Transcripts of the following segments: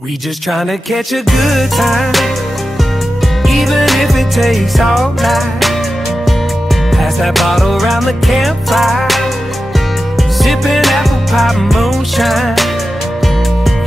We just trying to catch a good time, even if it takes all night. Pass that bottle around the campfire, sipping apple pie moonshine.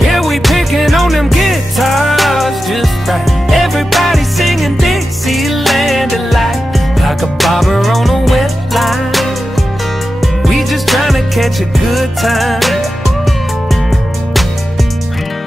Yeah, we picking on them guitars just right. Everybody singing Dixieland delight, like a bobber on a wet line. We just trying to catch a good time.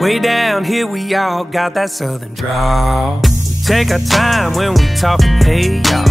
Way down here, we all got that southern drawl. We take our time when we talkin', hey y'all.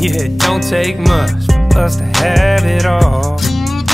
Yeah, it don't take much for us to have.